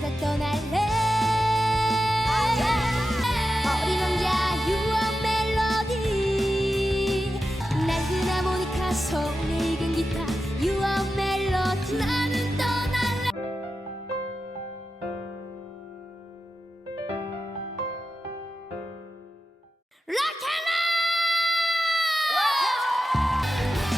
찾아 떠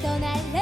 떠날래?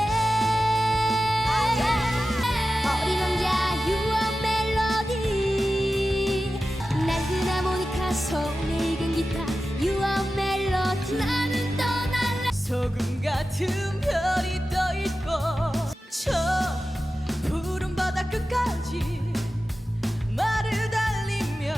어린 왕자 유언 멜로디. 낡은 하모니카 손에 익은 기타 유언 멜로디. 나는 떠날래. 소금 같은 별이 떠 있고 저 푸른 바다 끝까지 말을 달리며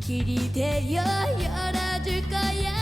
길이 되어 열어줄 거야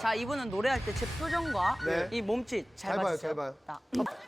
자 이분은 노래할 때 제 표정과 네. 이 몸짓 잘, 잘 봐요, 봤어요. 잘 봐요. 자,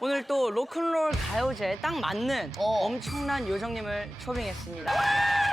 오늘 또 로큰롤 가요제에 딱 맞는 어. 엄청난 요정님을 초빙했습니다.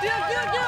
뛰어 뛰어 뛰어!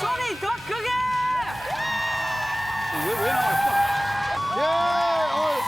소리 더 크게! 예, 어,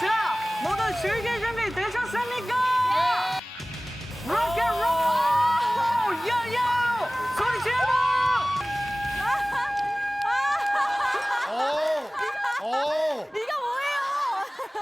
자 모두 즐길 준비 되셨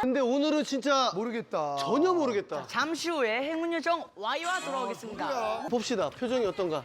근데 오늘은 진짜 모르겠다. 전혀 모르겠다. 잠시 후에 행운 요정 와이와 돌아오겠습니다. 봅시다. 표정이 어떤가.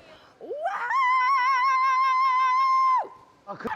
아, 그...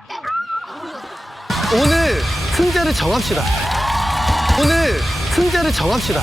오늘 승자를 정합시다. 오늘 승자를 정합시다.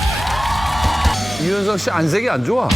이현석 씨 안색이 안 좋아.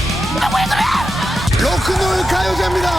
로큰롤 가요제입니다.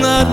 나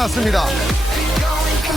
나왔습니다.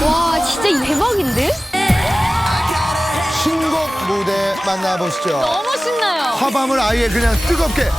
와 진짜 대박인데? 신곡 무대 만나보시죠. 너무 신나요 화밤을 아예 그냥 뜨겁게